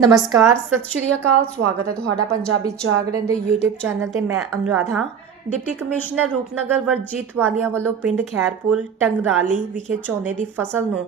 ਨਮਸਕਾਰ, ਸਤਿ ਸ਼੍ਰੀ ਅਕਾਲ, ਸਵਾਗਤ ਹੈ ਤੁਹਾਡਾ ਪੰਜਾਬੀ ਜਾਗਰਣ ਦੇ YouTube ਚੈਨਲ ਤੇ ਮੈਂ ਅਨੁਰਾਧ। ਹਾਂ ਡਿਪਟੀ ਕਮਿਸ਼ਨਰ ਰੂਪਨਗਰ ਵਰਜੀਤ ਵਾਲੀਆਂ ਵੱਲੋਂ ਪਿੰਡ ਖੈਰਪੁਰ, ਟੰਗਰਾਲੀ ਵਿਖੇ ਝੋਨੇ ਦੀ ਫਸਲ ਨੂੰ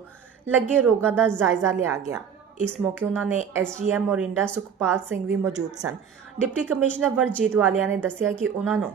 ਲੱਗੇ ਰੋਗਾਂ ਦਾ ਜਾਇਜ਼ਾ ਲਿਆ ਗਿਆ। ਇਸ ਮੌਕੇ ਉਹਨਾਂ ਨੇ ਐਸਜੀਐਮ ਮੋਰਿੰਡਾ ਸੁਖਪਾਲ ਸਿੰਘ ਵੀ ਮੌਜੂਦ ਸਨ। ਡਿਪਟੀ ਕਮਿਸ਼ਨਰ ਵਰਜੀਤ ਵਾਲੀਆਂ ਨੇ ਦੱਸਿਆ ਕਿ ਉਹਨਾਂ ਨੂੰ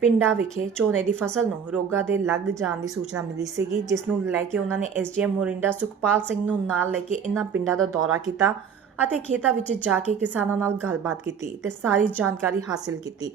ਪਿੰਡਾਂ ਵਿਖੇ ਝੋਨੇ ਦੀ ਫਸਲ ਨੂੰ ਰੋਗਾਂ ਦੇ ਲੱਗ ਜਾਣ ਦੀ ਸੂਚਨਾ ਮਿਲੀ ਸੀਗੀ, ਜਿਸ ਨੂੰ ਲੈ ਕੇ ਉਹਨਾਂ ਨੇ ਐਸਡੀਐਮ ਮੋਰਿੰਡਾ ਸੁਖਪਾਲ ਸਿੰਘ ਨੂੰ ਨਾਲ ਲੈ ਕੇ ਇਹਨਾਂ ਪਿੰਡਾਂ ਦਾ ਦੌਰਾ ਕੀਤਾ। ਅਤੇ ਖੇਤਾਂ ਵਿੱਚ ਜਾ ਕੇ ਕਿਸਾਨਾਂ ਨਾਲ ਗੱਲਬਾਤ ਕੀਤੀ ਤੇ ਸਾਰੀ ਜਾਣਕਾਰੀ ਹਾਸਲ ਕੀਤੀ।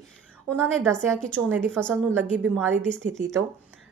ਉਹਨਾਂ ਨੇ ਦੱਸਿਆ ਕਿ ਝੋਨੇ ਦੀ ਫਸਲ ਨੂੰ ਲੱਗੀ ਬਿਮਾਰੀ ਦੀ ਸਥਿਤੀ ਤੋਂ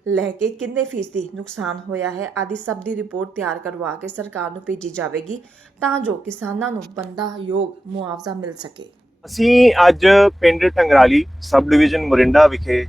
ਲੈ ਕੇ ਕਿੰਨੇ ਫੀਸਦੀ ਨੁਕਸਾਨ ਹੋਇਆ ਹੈ, ਆਦਿ ਸਭ ਦੀ ਰਿਪੋਰਟ ਤਿਆਰ ਕਰਵਾ ਕੇ ਸਰਕਾਰ ਨੂੰ ਭੇਜੀ ਜਾਵੇਗੀ ਤਾਂ ਜੋ ਕਿਸਾਨਾਂ ਨੂੰ ਬੰਦਾ ਯੋਗ ਮੁਆਵਜ਼ਾ ਮਿਲ ਸਕੇ। ਅਸੀਂ ਅੱਜ ਪਿੰਡ ਟੰਗਰਾਲੀ ਸਬ ਡਿਵੀਜ਼ਨ ਮੋਰਿੰਡਾ ਵਿਖੇ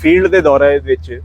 ਫੀਲਡ ਦੇ ਦੌਰੇ ਵਿੱਚ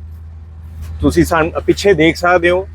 ਤੁਸੀਂ ਸਾਨ, ਪਿੱਛੇ ਦੇਖ ਸਕਦੇ ਹੋ,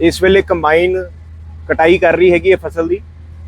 ਇਸ ਵੇਲੇ ਕੰਬਾਈਨ ਕਟਾਈ ਕਰ ਰਹੀ ਹੈਗੀ ਹੈ ਫਸਲ ਦੀ।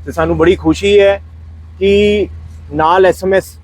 ਤੇ ਸਾਨੂੰ ਬੜੀ ਖੁਸ਼ੀ ਹੈ ਕਿ ਨਾਲ ਐਸਐਮਐਸ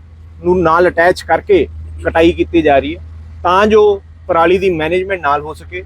ਨੂੰ ਨਾਲ ਅਟੈਚ ਕਰਕੇ ਕਟਾਈ ਕੀਤੀ ਜਾ ਰਹੀ ਹੈ। ਤਾਂ ਜੋ ਪਰਾਲੀ ਦੀ ਮੈਨੇਜਮੈਂਟ ਨਾਲ ਹੋ ਸਕੇ।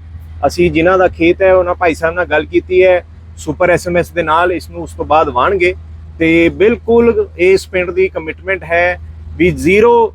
ਅਸੀਂ ਜਿਨ੍ਹਾਂ ਦਾ ਖੇਤ ਹੈ, ਉਹਨਾਂ ਭਾਈ ਸਾਹਿਬ ਨਾਲ ਗੱਲ ਕੀਤੀ ਹੈ। ਸੁਪਰ ਐਸਐਮਐਸ ਦੇ ਨਾਲ ਇਸ ਨੂੰ ਉਸ ਤੋਂ ਬਾਅਦ ਵਾਣਗੇ। ਤੇ ਬਿਲਕੁਲ ਇਸ ਪਿੰਡ ਦੀ ਕਮਿਟਮੈਂਟ ਹੈ ਵੀ ਜ਼ੀਰੋ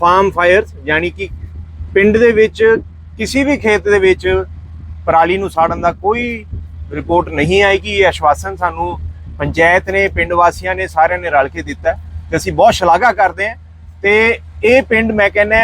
ਫਾਰਮ ਫਾਇਰਸ ਯਾਨੀ ਕਿ ਪਿੰਡ ਦੇ ਵਿੱਚ, ਕਿਸੇ ਵੀ ਖੇਤ ਦੇ ਵਿੱਚ ਪਰਾਲੀ ਨੂੰ ਸਾੜਨ ਦਾ ਕੋਈ ਰਿਪੋਰਟ ਨਹੀਂ ਆਏਗੀ। ਇਹ ਆਸ਼ਵਾਸਨ ਸਾਨੂੰ ਪੰਚਾਇਤ ਨੇ, ਪਿੰਡ ਵਾਸੀਆਂ ਨੇ ਸਾਰਿਆਂ ਨੇ ਰਲ ਕੇ ਦਿੱਤਾ ਹੈ ਤੇ ਅਸੀਂ ਬਹੁਤ ਸ਼ਲਾਘਾ ਕਰਦੇ ਹਾਂ। ਤੇ ਇਹ ਪਿੰਡ ਮੈਂ ਕਹਿੰਦਾ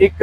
ਇੱਕ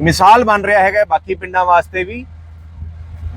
ਮਿਸਾਲ ਬਣ ਰਿਹਾ ਹੈਗਾ ਬਾਕੀ ਪਿੰਡਾਂ ਵਾਸਤੇ ਵੀ।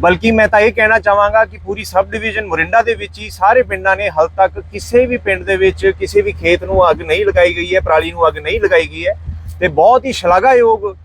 ਬਲਕਿ ਮੈਂ ਤਾਂ ਇਹ ਕਹਿਣਾ ਚਾਹਾਂਗਾ ਕਿ ਪੂਰੀ ਸਬ ਡਿਵੀਜ਼ਨ ਮੋਰਿੰਡਾ ਦੇ ਵਿੱਚ ਹੀ ਸਾਰੇ ਪਿੰਡਾਂ ਨੇ ਹਾਲ ਤੱਕ ਕਿਸੇ ਵੀ ਪਿੰਡ ਦੇ ਵਿੱਚ ਕਿਸੇ ਵੀ ਖੇਤ ਨੂੰ ਅੱਗ ਨਹੀਂ ਲਗਾਈ ਗਈ ਹੈ, ਪਰਾਲੀ ਨੂੰ ਅੱਗ ਨਹੀਂ ਲਗਾਈ ਗਈ ਹੈ। ਤੇ ਬਹੁਤ ਹੀ ਸ਼ਲਾਘਾਯੋਗ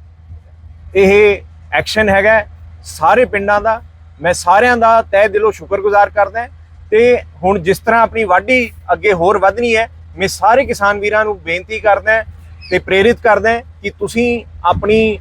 ਇਹ ਐਕਸ਼ਨ ਹੈਗਾ ਸਾਰੇ ਪਿੰਡਾਂ ਦਾ। ਮੈਂ ਸਾਰਿਆਂ ਦਾ ਤਹਿ ਦਿਲੋਂ ਸ਼ੁਕਰਗੁਜ਼ਾਰ ਕਰਦਾ ਤੇ ਹੁਣ ਜਿਸ ਤਰ੍ਹਾਂ ਆਪਣੀ ਵਾਢੀ ਅੱਗੇ ਹੋਰ ਵਧਣੀ ਹੈ, ਮੈਂ ਸਾਰੇ ਕਿਸਾਨ ਵੀਰਾਂ ਨੂੰ ਬੇਨਤੀ ਕਰਦਾ ਤੇ ਪ੍ਰੇਰਿਤ ਕਰਦਾ ਕਿ ਤੁਸੀਂ ਆਪਣੀ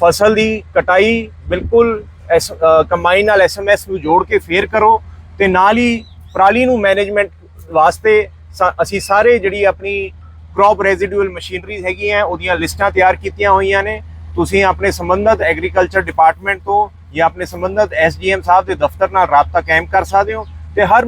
ਫਸਲ ਦੀ ਕਟਾਈ ਬਿਲਕੁਲ ਐਸ ਕੰਬਾਈਨ ਨਾਲ ਐਸਐਮਐਸ ਨੂੰ ਜੋੜ ਕੇ ਫੇਰ ਕਰੋ ਤੇ ਨਾਲ ਹੀ ਪਰਾਲੀ ਨੂੰ ਮੈਨੇਜਮੈਂਟ ਵਾਸਤੇ ਸਾ- ਅਸੀਂ ਸਾਰੇ ਜਿਹੜੀ ਆਪਣੀ ਕ੍ਰੌਪ ਰੈਜ਼ੀਡੂਅਲ ਮਸ਼ੀਨਰੀਜ਼ ਹੈਗੀਆਂ, ਉਹਦੀਆਂ ਲਿਸਟਾਂ ਤਿਆਰ ਕੀਤੀਆਂ ਹੋਈਆਂ ਨੇ। ਤੁਸੀਂ ਆਪਣੇ ਸੰਬੰਧਿਤ ਐਗਰੀਕਲਚਰ ਡਿਪਾਰਟਮੈਂਟ ਤੋਂ ਜਾਂ ਆਪਣੇ ਸੰਬੰਧਿਤ ਐਸਡੀਐਮ ਸਾਹਿਬ ਦੇ ਦਫ਼ਤਰ ਨਾਲ ਰਾਬਤਾ ਕਾਇਮ ਕਰ ਸਕਦੇ ਹੋ। ਤੇ ਹਰ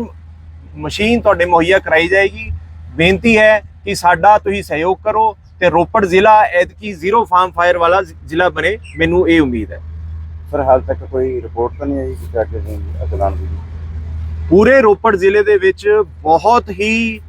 ਮਸ਼ੀਨ ਤੁਹਾਡੇ ਮੁਹੱਈਆ ਕਰਾਈ ਜਾਏਗੀ। ਬੇਨਤੀ ਹੈ ਕਿ ਸਾਡਾ ਤੁਸੀਂ ਸਹਿਯੋਗ ਕਰੋ ਤੇ ਰੋਪੜ ਜ਼ਿਲ੍ਹਾ ਐਤਕੀ ਜ਼ੀਰੋ ਫਾਰਮ ਫਾਇਰ ਵਾਲਾ ਜ਼ਿਲ੍ਹਾ ਬਣੇ ਮੈਨੂੰ ਇਹ ਉਮੀਦ ਹੈ। ਸਰ ਹਾਲ ਤੱਕ ਕੋਈ ਰਿਪੋਰਟ ਤਾਂ ਨਹੀਂ ਆਈ ਕਿ ਅੱਗੇ ਅਗਲਾਨ ਦੀ ਪੂਰੇ ਰੋਪੜ ਜ਼ਿਲ੍ਹੇ ਦੇ ਵਿੱਚ ਬਹੁਤ ਹੀ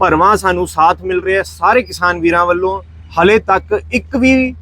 ਭਰਵਾਂ ਸਾਨੂੰ ਸਾਥ ਮਿਲ ਰਿਹਾ ਸਾਰੇ ਕਿਸਾਨ ਵੀਰਾਂ ਵੱਲੋਂ ਹਲੇ ਤੱਕ ਇੱਕ ਵੀ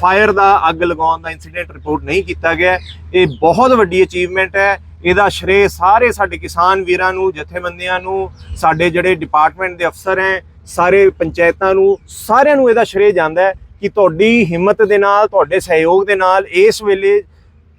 ਫਾਇਰ ਦਾ ਅੱਗ ਲਗਾਉਣ ਦਾ ਇਨਸੀਡੈਂਟ ਰਿਪੋਰਟ ਨਹੀਂ ਕੀਤਾ ਗਿਆ। ਇਹ ਬਹੁਤ ਵੱਡੀ ਅਚੀਵਮੈਂਟ ਹੈ। ਇਹਦਾ ਸ਼੍ਰੇ ਸਾਰੇ ਸਾਡੇ ਕਿਸਾਨ ਵੀਰਾਂ ਨੂੰ, ਜਥੇਬੰਦੀਆਂ ਨੂੰ, ਸਾਡੇ ਜਿਹੜੇ ਡਿਪਾਰਟਮੈਂਟ ਦੇ ਅਫਸਰ ਹੈ, ਸਾਰੇ ਪੰਚਾਇਤਾਂ ਨੂੰ, ਸਾਰਿਆਂ ਨੂੰ ਇਹਦਾ ਸ਼੍ਰੇ ਜਾਂਦਾ ਹੈ ਕਿ ਤੁਹਾਡੀ ਹਿੰਮਤ ਦੇ ਨਾਲ, ਤੁਹਾਡੇ ਸਹਿਯੋਗ ਦੇ ਨਾਲ ਇਸ ਵੇਲੇ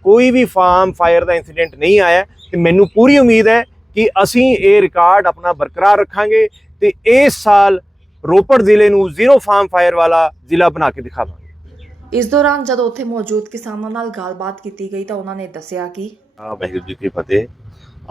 ਕੋਈ ਵੀ ਫਾਰਮ ਫਾਇਰ ਦਾ ਇਨਸੀਡੈਂਟ ਨਹੀਂ ਆਇਆ ਤੇ ਮੈਨੂੰ ਪੂਰੀ ਉਮੀਦ ਹੈ ਕਿ ਅਸੀਂ ਇਹ ਰਿਕਾਰਡ ਆਪਣਾ ਬਰਕਰਾਰ ਰੱਖਾਂਗੇ ਤੇ ਇਸ ਸਾਲ ਰੋਪੜ ਜ਼ਿਲ੍ਹੇ ਨੂੰ ਜ਼ੀਰੋ ਫਾਰਮ ਫਾਇਰ ਵਾਲਾ ਜ਼ਿਲ੍ਹਾ ਬਣਾ ਕੇ ਦਿਖਾਵਾਂਗੇ। ਇਸ ਦੌਰਾਨ ਜਦੋਂ ਉੱਥੇ ਮੌਜੂਦ ਕਿਸਾਨਾਂ ਨਾਲ ਗੱਲਬਾਤ ਕੀਤੀ ਗਈ ਤਾਂ ਉਹਨਾਂ ਨੇ ਦੱਸਿਆ ਕਿ ਆ, ਵਾਹਿਗੁਰੂ ਜੀ ਕੀ ਫਤਿਹ।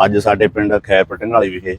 ਅੱਜ ਸਾਡੇ ਪਿੰਡ ਖੈਰ ਪਟਨ ਵਾਲੀ ਵਿਖੇ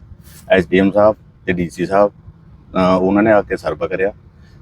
ਐਸਡੀਐਮ ਸਾਹਿਬ ਤੇ ਡੀਸੀ ਸਾਹਿਬ ਉਹਨਾਂ ਨੇ ਆ ਕੇ ਸਰਵਾ ਕਰਿਆ,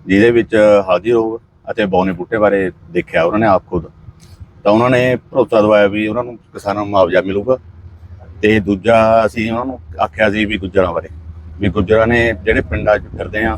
ਜਿਹਦੇ ਵਿੱਚ ਹਲਦੀ ਰੋਗ ਅਤੇ ਬੌਨੇ ਬੂਟੇ ਬਾਰੇ ਦੇਖਿਆ ਉਹਨਾਂ ਨੇ ਆਪ ਖੁਦ। ਤਾਂ ਉਹਨਾਂ ਨੇ ਭਰੋਸਾ ਦਵਾਇਆ ਵੀ ਉਹਨਾਂ ਨੂੰ ਕਿਸਾਨਾਂ ਨੂੰ ਮੁਆਵਜ਼ਾ ਮਿਲੂਗਾ ਤੇ ਦੂਜਾ ਅਸੀਂ ਉਹਨਾਂ ਨੂੰ ਆਖਿਆ ਸੀ ਵੀ ਗੁੱਜਰਾਂ ਬਾਰੇ, ਵੀ ਗੁੱਜਰਾਂ ਨੇ ਜਿਹੜੇ ਪਿੰਡਾਂ 'ਚ ਫਿਰਦੇ ਆ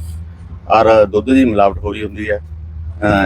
ਔਰ ਦੁੱਧ ਦੀ ਮਿਲਾਵਟ ਹੋ ਰਹੀ ਹੁੰਦੀ ਹੈ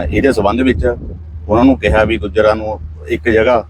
ਇਹਦੇ ਸਬੰਧ ਵਿੱਚ ਉਹਨਾਂ ਨੂੰ ਕਿਹਾ ਵੀ ਗੁੱਜਰਾਂ ਨੂੰ ਇੱਕ ਜਗ੍ਹਾ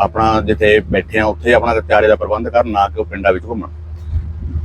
ਆਪਣਾ ਜਿੱਥੇ ਬੈਠੇ ਆ, ਉੱਥੇ ਆਪਣਾ ਚਾਰੇ ਦਾ ਪ੍ਰਬੰਧ ਕਰਨ, ਨਾ ਕਿ ਉਹ ਪਿੰਡਾਂ ਵਿੱਚ ਘੁੰਮਣ।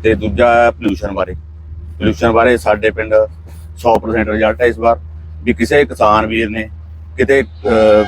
ਤੇ ਦੂਜਾ ਪੋਲੂਸ਼ਨ ਬਾਰੇ। ਪੋਲੂਸ਼ਨ ਬਾਰੇ ਸਾਡੇ ਪਿੰਡ 100% ਰਿਜ਼ਲਟ ਹੈ ਇਸ ਵਾਰ। ਵੀ ਕਿਸੇ ਕਿਸਾਨ ਵੀਰ ਨੇ ਕਿਤੇ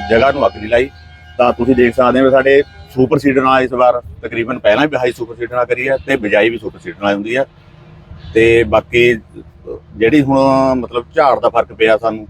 ਜਗ੍ਹਾ ਨੂੰ ਅੱਗ ਨਹੀਂ ਲਾਈ, ਤਾਂ ਤੁਸੀਂ ਦੇਖ ਸਕਦੇ ਹੋ ਵੀ ਸਾਡੇ ਸੁਪਰ ਸੀਡਰ ਨਾਲ ਇਸ ਵਾਰ ਤਕਰੀਬਨ ਪਹਿਲਾਂ ਵੀ ਹਾਈ ਸੁਪਰ ਸੀਡਰ ਨਾਲ ਕਰੀ ਹੈ ਤੇ ਬਿਜਾਈ ਵੀ ਸੁਪਰ ਸੀਡਰ ਨਾਲ ਹੁੰਦੀ ਹੈ। ਤੇ ਬਾਕੀ ਜਿਹੜੀ ਹੁਣ ਮਤਲਬ ਝਾੜ ਦਾ ਫ਼ਰਕ ਪਿਆ ਸਾਨੂੰ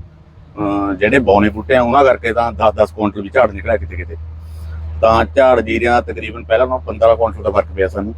ਜਿਹੜੇ ਬੌਨੇ ਬੂਟੇ ਆ, ਉਹਨਾਂ ਕਰਕੇ ਤਾਂ 10-10 ਕੁਇੰਟਲ ਵੀ ਝਾੜ ਨਿਕਲਿਆ ਕਿਤੇ ਕਿਤੇ ਤਾਂ ਝਾੜ ਜੀਰਿਆਂ ਤਕਰੀਬਨ ਪਹਿਲਾਂ ਨਾਲੋਂ 15 ਕੁਇੰਟਲ ਦਾ ਫ਼ਰਕ ਪਿਆ ਸਾਨੂੰ।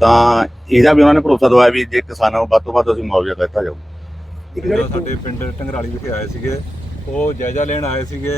ਤਾਂ ਇਹਦਾ ਵੀ ਉਹਨਾਂ ਨੇ ਭਰੋਸਾ ਦਵਾਇਆ ਵੀ ਜੇ ਕਿਸਾਨਾਂ ਨੂੰ ਵੱਧ ਤੋਂ ਵੱਧ ਅਸੀਂ ਮੁਆਵਜ਼ਾ ਦਿੱਤਾ ਜਾਊ। ਜਿਹੜਾ ਸਾਡੇ ਪਿੰਡ ਢੰਗਰਾਲੀ ਵਿਖੇ ਆਏ ਸੀਗੇ ਉਹ ਜਾਇਜ਼ਾ ਲੈਣ ਆਏ ਸੀਗੇ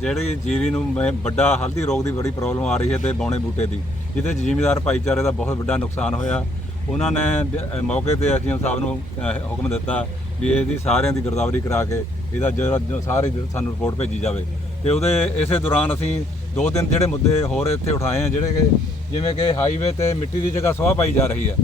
ਜਿਹੜੀ ਜੀਰੀ ਨੂੰ ਮੈਂ ਵੱਡਾ ਹਲਦੀ ਰੋਗ ਦੀ ਬੜੀ ਪ੍ਰੋਬਲਮ ਆ ਰਹੀ ਹੈ ਤੇ ਬੌਣੇ ਬੂਟੇ ਦੀ ਜਿਹਦੇ ਜ਼ਿਮੀਦਾਰ ਭਾਈਚਾਰੇ ਦਾ ਬਹੁਤ ਵੱਡਾ ਨੁਕਸਾਨ ਹੋਇਆ। ਉਹਨਾਂ ਨੇ ਦ- ਮੌਕੇ ਤੇ ਐਸਡੀਐਮ ਸਾਹਿਬ ਨੂੰ ਅਹ, ਹੁਕਮ ਦਿੱਤਾ ਵੀ ਇਹਦੀ ਸਾਰਿਆਂ ਦੀ ਗਿਰਦਾਵਰੀ ਕਰਾ ਕੇ ਇਹਦਾ ਜਿਹੜਾ ਜੋ ਸਾਰੇ ਸਾਨੂੰ ਰਿਪੋਰਟ ਭੇਜੀ ਜਾਵੇ। ਤੇ ਉਹਦੇ ਇਸੇ ਦੌਰਾਨ ਅਸੀਂ ਦੋ ਤਿੰਨ ਜਿਹੜੇ ਮੁੱਦੇ ਹੋਰ ਇੱਥੇ ਉਠਾਏ ਆ ਜਿਹੜੇ ਕਿ ਜਿਵੇਂ ਕਿ ਹਾਈਵੇ ਤੇ ਮਿੱਟੀ ਦੀ ਜਗ੍ਹਾ ਸਵਾਹ ਪਾਈ ਜਾ ਰਹੀ ਹੈ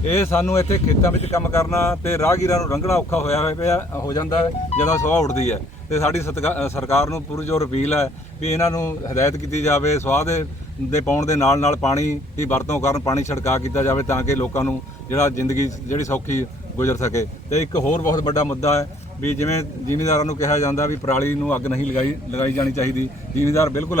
ਇਹ ਸਾਨੂੰ ਇੱਥੇ ਖੇਤਾਂ ਵਿੱਚ ਕੰਮ ਕਰਨਾ ਤੇ ਰਾਹਗੀਰਾਂ ਨੂੰ ਲੰਘਣਾ ਔਖਾ ਹੋਇਆ ਹੋਇਆ ਪਿਆ ਹੋ ਜਾਂਦਾ ਹੈ ਜਦੋਂ ਸਵਾਹ ਉੱਡਦੀ ਹੈ। ਤੇ ਸਾਡੀ ਸਤਿਕਾ- ਅ, ਸਰਕਾਰ ਨੂੰ ਪੂਰੀ ਜ਼ੋਰ ਅਪੀਲ ਹੈ ਵੀ ਇਹਨਾਂ ਨੂੰ ਹਦਾਇਤ ਕੀਤੀ ਜਾਵੇ ਸਵਾਹ ਦੇ ਦੇ ਪਾਉਣ ਦੇ ਨਾਲ ਨਾਲ ਪਾਣੀ ਦੀ ਵਰਤੋਂ ਕਰਨ, ਪਾਣੀ ਛਿੜਕਾ ਕੀਤਾ ਜਾਵੇ ਤਾਂ ਕਿ ਲੋਕਾਂ ਨੂੰ ਜਿਹੜਾ ਜ਼ਿੰਦਗੀ ਜਿਹੜੀ ਸੌਖੀ ਗੁਜ਼ਰ ਸਕੇ। ਤੇ ਇੱਕ ਹੋਰ ਬਹੁਤ ਵੱਡਾ ਮੁੱਦਾ ਹੈ ਵੀ ਜਿਵੇਂ ਜ਼ਿਮੀਂਦਾਰਾਂ ਨੂੰ ਕਿਹਾ ਜਾਂਦਾ ਵੀ ਪਰਾਲੀ ਨੂੰ ਅੱਗ ਨਹੀਂ ਲਗਾਈ ਲਗਾਈ ਜਾਣੀ ਚਾਹੀਦੀ। ਜ਼ਿਮੀਂਦਾਰ ਬਿਲਕੁਲ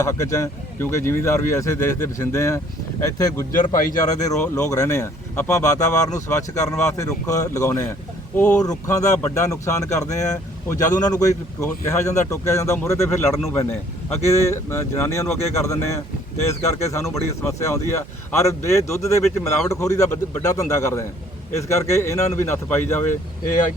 ਹੱਕ 'ਚ ਹੈ ਕਿਉਂਕਿ ਜ਼ਿਮੀਂਦਾਰ ਵੀ ਐਸੇ ਦੇਸ਼ ਦੇ ਵਸਿੰਦੇ ਆ, ਇੱਥੇ ਗੁੱਜਰ ਭਾਈਚਾਰੇ ਦੇ ਰੋ- ਲੋਕ ਰਹਿੰਦੇ ਆ। ਆਪਾਂ ਵਾਤਾਵਰਨ ਨੂੰ ਸਵੱਛ ਕਰਨ ਵਾਸਤੇ ਰੁੱਖ ਲਗਾਉਨੇ ਆ। ਉਹ ਰੁੱਖਾਂ ਦਾ ਵੱਡਾ ਨੁਕਸਾਨ ਕਰਦੇ ਆ। ਉਹ ਜਦ ਉਹਨਾਂ ਨੂੰ ਕੋਈ ਕਿਹਾ ਜਾਂਦਾ, ਟੋਕਿਆ ਜਾਂਦਾ, ਮੂਹਰੇ ਤੇ ਫਿਰ ਲੜਨ ਨੂੰ ਪੈਂਦੇ ਅੱਗੇ ਜਨਾਨੀਆਂ ਨੂੰ ਅੱਗੇ ਕਰ ਦਿੰਦੇ ਆ। ਤੇ ਇਸ ਕਰਕੇ ਸਾਨੂੰ ਬੜੀ ਸਮੱਸਿਆ ਆਉਂਦੀ ਆ। ਔਰ ਇਹ ਦੁੱਧ ਦੇ ਵਿੱਚ ਮਿਲਾਵਟਖੋਰੀ ਦਾ ਵੱਧ- ਵੱਡਾ ਧੰਦਾ ਕਰਦੇ ਆ। ਇਸ ਕਰਕੇ ਇਹਨਾਂ ਨੂੰ ਵੀ ਨੱਥ ਪਾਈ ਜਾਵੇ। ਇਹ ਇੱਕ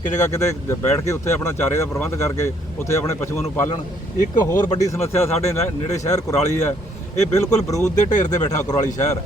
ਜਗ੍ਹਾ ਕਿਤੇ ਬੈਠ ਕੇ ਉੱਥੇ ਆਪਣਾ ਚਾਰੇ ਦਾ ਪ੍ਰਬੰਧ ਕਰਕੇ ਉੱਥੇ ਆਪਣੇ ਪਸ਼ੂਆਂ ਨੂੰ ਪਾਲਣ। ਇੱਕ ਹੋਰ ਵੱਡੀ ਸਮੱਸਿਆ ਸਾਡੇ ਨੇ- ਨੇੜੇ ਸ਼ਹਿਰ ਕੁਰਾਲੀ ਹੈ ਇਹ ਬਿਲਕੁਲ ਬਰੂਦ ਦੇ ਢੇਰ ਤੇ ਬੈਠਾ ਕੁਰਾਲੀ ਸ਼ਹਿਰ।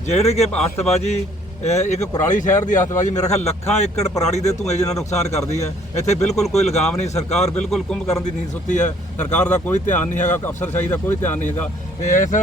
ਜਿਹੜੇ ਕਿ ਆਤਵਾਜੀ ਇੱਕ ਕੁਰਾਲੀ ਸ਼ਹਿਰ ਦੀ ਆਤਵਾਜੀ, ਮੇਰੇ ਖਿਆਲ ਲੱਖਾਂ ਏਕੜ ਪਰਾਲੀ ਦੇ ਧੂਏ ਜਿੰਨਾ ਨੁਕਸਾਨ ਕਰਦੀ ਹੈ। ਇੱਥੇ ਬਿਲਕੁਲ ਕੋਈ ਲਗਾਮ ਨਹੀਂ, ਸਰਕਾਰ ਬਿਲਕੁਲ ਕੁੰਭ ਕਰਨ ਦੀ ਨੀਂਦ ਸੁੱਤੀ ਹੈ। ਸਰਕਾਰ ਦਾ ਕੋਈ ਧਿਆਨ ਨਹੀਂ ਹੈਗਾ, ਅਫਸਰਸ਼ਾਹੀ ਦਾ ਕੋਈ ਧਿਆਨ ਨਹੀਂ ਹੈਗਾ। ਤੇ ਇਸ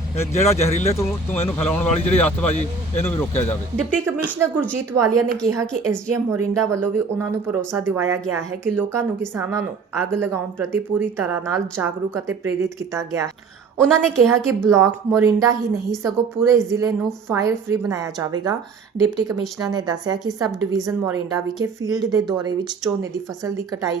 ਜਿਹੜਾ ਜ਼ਹਿਰੀਲੇ ਧੂਏ ਨੂੰ ਫੈਲਾਉਣ ਵਾਲੀ ਜਿਹੜੀ ਆਤਵਾਜੀ, ਇਹਨੂੰ ਵੀ ਰੋਕਿਆ ਜਾਵੇ। ਡਿਪਟੀ ਕਮਿਸ਼ਨਰ ਗੁਰਜੀਤ ਵਾਲੀਆ ਨੇ ਕਿਹਾ ਕਿ ਐਸਡੀਐਮ ਮੋਰਿੰਡਾ ਵੱਲੋਂ ਵੀ ਉਹਨਾਂ ਨੂੰ ਭਰੋਸਾ ਦਿਵਾਇਆ ਗਿਆ ਹੈ ਕਿ ਲੋਕਾਂ ਨੂੰ ਕਿਸਾਨਾਂ ਨੂੰ ਅੱਗ ਲਗਾਉਣ ਪ੍ਰਤੀ ਪੂਰੀ ਤਰ੍ਹਾਂ ਨਾਲ ਜਾਗਰੂਕ ਅਤੇ ਪ੍ਰੇਰਿਤ ਕੀਤਾ ਗਿਆ ਹੈ। ਉਹਨਾਂ ਨੇ ਕਿਹਾ ਕਿ ਬਲਾਕ ਮੋਰਿੰਡਾ ਹੀ ਨਹੀਂ, ਸਗੋਂ ਪੂਰੇ ਜ਼ਿਲ੍ਹੇ ਨੂੰ ਫਾਇਰ ਫ੍ਰੀ ਬਣਾਇਆ ਜਾਵੇਗਾ। ਡਿਪਟੀ ਕਮਿਸ਼ਨਰ ਨੇ ਦੱਸਿਆ ਕਿ ਸਬ ਡਿਵੀਜ਼ਨ ਮੋਰਿੰਡਾ ਵਿਖੇ ਫੀਲਡ ਦੇ ਦੌਰੇ ਵਿੱਚ ਝੋਨੇ ਦੀ ਫਸਲ ਦੀ ਕਟਾਈ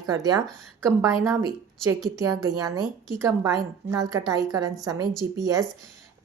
ਕਰਦਿਆਂ ਕੰਬਾਈਨਾਂ ਵੀ ਚੈੱਕ ਕੀਤੀਆਂ ਗਈਆਂ ਨੇ ਕਿ ਕੰਬਾਈਨ ਨਾਲ ਕਟਾਈ ਕਰਨ ਸਮੇਂ ਜੀਪੀਐਸ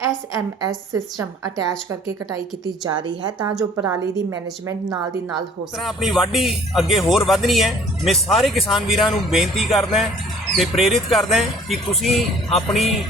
ਐਸਐਮਐਸ ਸਿਸਟਮ ਅਟੈਚ ਕਰਕੇ ਕਟਾਈ ਕੀਤੀ ਜਾ ਰਹੀ ਹੈ ਤਾਂ ਜੋ ਪਰਾਲੀ ਦੀ ਮੈਨੇਜਮੈਂਟ ਨਾਲ ਦੀ ਨਾਲ ਹੋ ਸਕੇ। ਤਰ੍ਹਾਂ ਆਪਣੀ ਵਾਢੀ ਅੱਗੇ ਹੋਰ ਵਧਣੀ ਹੈ। ਮੈਂ ਸਾਰੇ ਕਿਸਾਨ ਵੀਰਾਂ ਨੂੰ ਬੇਨਤੀ ਕਰਦਾ ਹਾਂ ਤੇ ਪ੍ਰੇਰਿਤ ਕਰਦਾ ਕਿ ਤੁਸੀਂ ਆਪਣੀ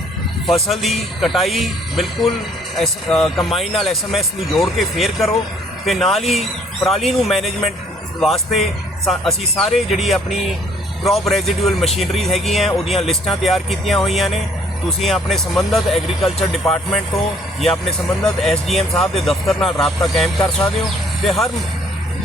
ਫਸਲ ਦੀ ਕਟਾਈ ਬਿਲਕੁਲ ਐਸ ਕੰਬਾਈਨ ਨਾਲ ਐਸਐਮਐਸ ਨੂੰ ਜੋੜ ਕੇ ਫੇਰ ਕਰੋ ਤੇ ਨਾਲ ਹੀ ਪਰਾਲੀ ਨੂੰ ਮੈਨੇਜਮੈਂਟ ਵਾਸਤੇ ਸਾ- ਅਸੀਂ ਸਾਰੇ ਜਿਹੜੀ ਆਪਣੀ ਕ੍ਰੌਪ ਰੈਜ਼ੀਡੂਅਲ ਮਸ਼ੀਨਰੀਜ਼ ਹੈਗੀਆਂ, ਉਹਦੀਆਂ ਲਿਸਟਾਂ ਤਿਆਰ ਕੀਤੀਆਂ ਹੋਈਆਂ ਨੇ। ਤੁਸੀਂ ਆਪਣੇ ਸੰਬੰਧਿਤ ਐਗਰੀਕਲਚਰ ਡਿਪਾਰਟਮੈਂਟ ਤੋਂ ਜਾਂ ਆਪਣੇ ਸੰਬੰਧਿਤ ਐਸਡੀਐਮ ਸਾਹਿਬ ਦੇ ਦਫ਼ਤਰ ਨਾਲ ਰਾਬਤਾ ਕਾਇਮ ਕਰ ਸਕਦੇ ਹੋ ਤੇ ਹਰ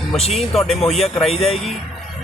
ਮਸ਼ੀਨ ਤੁਹਾਡੇ ਮੁਹੱਈਆ ਕਰਾਈ ਜਾਏਗੀ।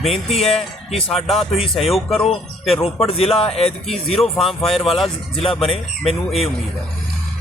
ਬੇਨਤੀ ਹੈ ਕਿ ਸਾਡਾ ਤੁਸੀਂ ਸਹਿਯੋਗ ਕਰੋ ਤੇ ਰੋਪੜ ਜ਼ਿਲ੍ਹਾ ਐਤਕੀ ਜ਼ੀਰੋ ਫਾਰਮ ਫਾਇਰ ਵਾਲਾ ਜ਼ਿਲ੍ਹਾ ਬਣੇ ਮੈਨੂੰ ਇਹ ਉਮੀਦ ਹੈ।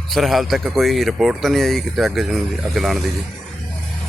ਸਰ ਹਾਲ ਤੱਕ ਕੋਈ ਰਿਪੋਰਟ ਤਾਂ ਨਹੀਂ ਆਈ ਕਿਤੇ ਅੱਗ ਅੱਗ ਲਾਉਣ ਦੀ ਜੀ?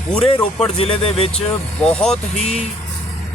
ਪੂਰੇ ਰੋਪੜ ਜ਼ਿਲ੍ਹੇ ਦੇ ਵਿੱਚ ਬਹੁਤ ਹੀ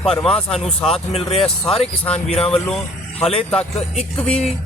ਭਰਵਾਂ ਸਾਨੂੰ ਸਾਥ ਮਿਲ ਰਿਹਾ ਹੈ। ਸਾਰੇ ਕਿਸਾਨ ਵੀਰਾਂ ਵੱਲੋਂ ਹਲੇ ਤੱਕ ਇੱਕ ਵੀ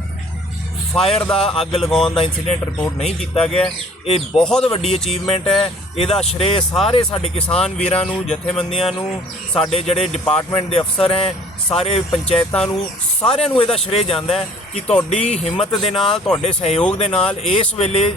ਫਾਇਰ ਦਾ ਅੱਗ ਲਗਾਉਣ ਦਾ ਇਨਸੀਡੈਂਟ ਰਿਪੋਰਟ ਨਹੀਂ ਕੀਤਾ ਗਿਆ। ਇਹ ਬਹੁਤ ਵੱਡੀ ਅਚੀਵਮੈਂਟ ਹੈ। ਇਹਦਾ ਸ਼੍ਰੇ ਸਾਰੇ ਸਾਡੇ ਕਿਸਾਨ ਵੀਰਾਂ ਨੂੰ, ਜਥੇਬੰਦੀਆਂ ਨੂੰ, ਸਾਡੇ ਜਿਹੜੇ ਡਿਪਾਰਟਮੈਂਟ ਦੇ ਅਫਸਰ ਹੈ, ਸਾਰੇ ਪੰਚਾਇਤਾਂ ਨੂੰ, ਸਾਰਿਆਂ ਨੂੰ ਇਹਦਾ ਸ਼੍ਰੇ ਜਾਂਦਾ ਹੈ ਕਿ ਤੁਹਾਡੀ ਹਿੰਮਤ ਦੇ ਨਾਲ, ਤੁਹਾਡੇ ਸਹਿਯੋਗ ਦੇ ਨਾਲ ਇਸ ਵੇਲੇ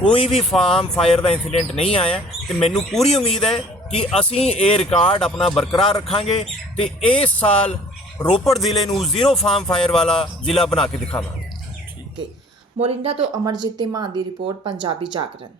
ਕੋਈ ਵੀ ਫਾਰਮ ਫਾਇਰ ਦਾ ਇਨਸੀਡੈਂਟ ਨਹੀਂ ਆਇਆ। ਤੇ ਮੈਨੂੰ ਪੂਰੀ ਉਮੀਦ ਹੈ ਕਿ ਅਸੀਂ ਇਹ ਰਿਕਾਰਡ ਆਪਣਾ ਬਰਕਰਾਰ ਰੱਖਾਂਗੇ ਤੇ ਇਸ ਸਾਲ ਰੋਪੜ ਜ਼ਿਲ੍ਹੇ ਨੂੰ ਜ਼ੀਰੋ ਫਾਰਮ ਫਾਇਰ ਵਾਲਾ ਜ਼ਿਲ੍ਹਾ ਬਣਾ ਕੇ ਦਿਖਾਵਾਂਗੇ। ਮੋਰਿੰਡਾ ਤੋਂ ਅਮਰਜੀਤ ਤੇ ਮਾਨ ਦੀ ਰਿਪੋਰਟ ਪੰਜਾਬੀ ਜਾਗਰਣ।